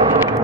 Pablo,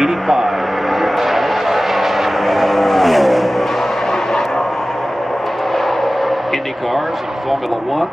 185. Indy cars and Formula One.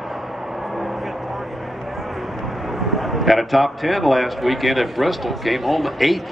Had a top 10 last weekend at Bristol, came home eighth.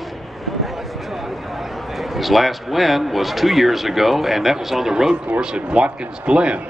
His last win was two years ago, and that was on the road course at Watkins Glen.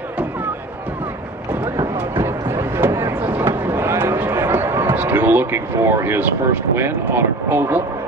Still looking for his first win on an oval.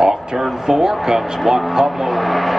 Off turn four comes Juan Pablo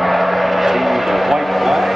white flag.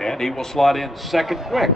And he will slot in second quick.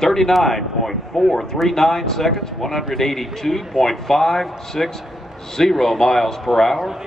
39.439 seconds, 182.560 miles per hour.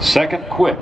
Second quick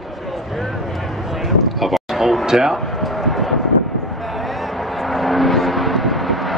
hometown.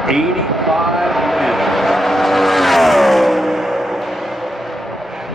85 wins.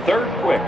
Third quick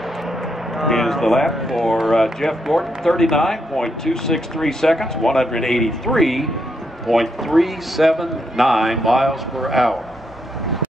is the lap for uh, Jeff Gordon. 39.263 seconds, 183.379 miles per hour.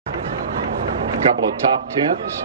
A couple of top tens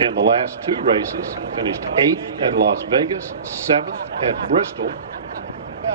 in the last two races. Finished eighth at Las Vegas, seventh at Bristol.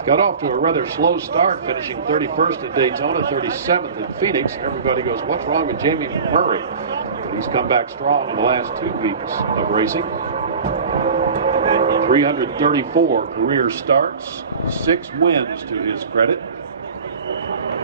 Got off to a rather slow start, finishing 31st at Daytona, 37th at Phoenix. Everybody goes, what's wrong with Jamie McMurray? But he's come back strong in the last two weeks of racing. 334 career starts, six wins to his credit.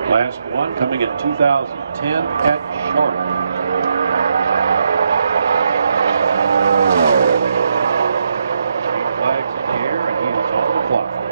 Last one coming in 2010 at Charlotte. flags in the air and he is on the clock.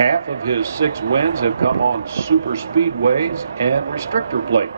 Half of his six wins have come on super speedways and restrictor plates.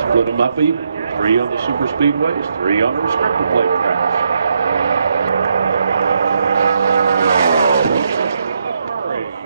Split them up even. Three on the super speedways, three on the restrictor plate tracks.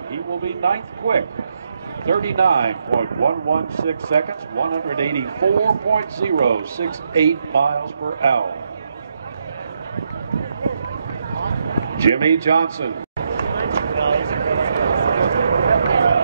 He will be ninth quick. 39.116 seconds, 184.068 miles per hour. Jimmie Johnson.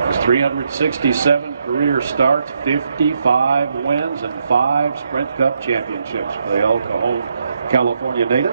His 367 career starts, 55 wins, and five Sprint Cup championships for the El Cajon, California native.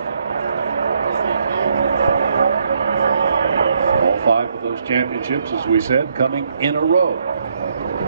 Five of those championships, as we said, coming in a row.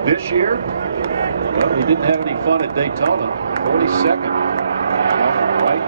This year, well, he didn't have any fun at Daytona. 42nd. Right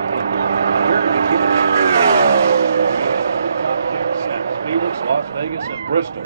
Phoenix, Las Vegas, and Bristol.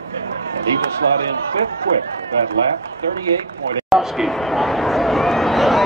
And he will slot in fifth quick with that lap, 38.8.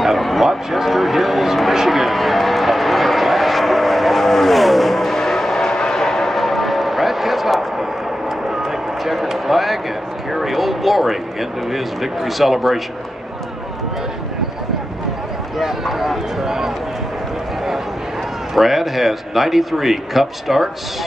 Out of Rochester Hills, Michigan. Brad Keselowski will take the checkered flag and carry Old Glory into his victory celebration. Brad has 93 Cup starts,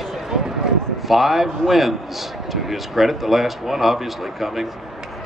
five wins to his credit. The last one, obviously, coming,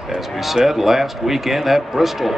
as we said, last weekend at Bristol.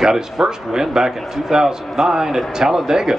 Got his first win back in 2009 at Talladega.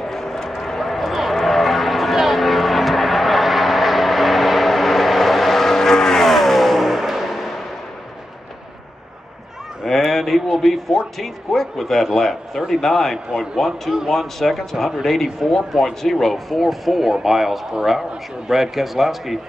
And he will be 14th quick with that lap. 39.121 seconds, 184.044 miles per hour. I'm sure Brad Keselowski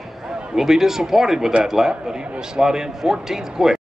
will be disappointed with that lap, but he will slot in 14th quick.